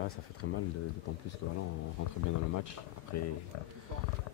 Ah, ça fait très mal, d'autant plus que voilà, on rentre bien dans le match. Après,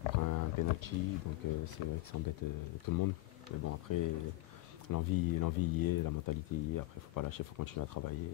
on prend un penalty, donc euh, c'est vrai que ça embête euh, tout le monde. Mais bon, après, l'envie, l'envie y est, la mentalité y est. Après, faut pas lâcher, il faut continuer à travailler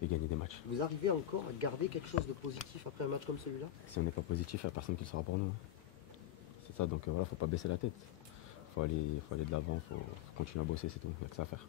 et gagner des matchs. Vous arrivez encore à garder quelque chose de positif après un match comme celui-là? Si on n'est pas positif, il n'y a personne qui le sera pour nous. Hein. C'est ça, donc euh, voilà, faut pas baisser la tête. Il faut aller, faut aller de l'avant, il faut, faut continuer à bosser, c'est tout. Il n'y a que ça à faire.